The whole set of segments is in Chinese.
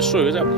因为水在排。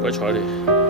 鬼睬你。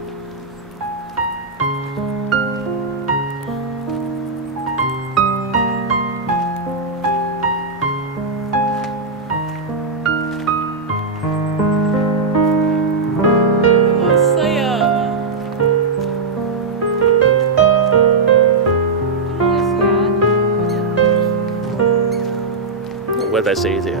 喂，第四隻啊！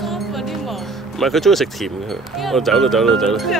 沙嗰啲毛唔係佢中意食甜嘅佢。我走啦走啦走啦。走啊，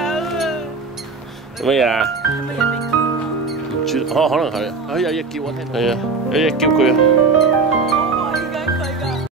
乜嘢啊？係咪人哋叫啊？唔知，可可能係。啊有嘢叫我聽。係啊，有嘢叫佢啊。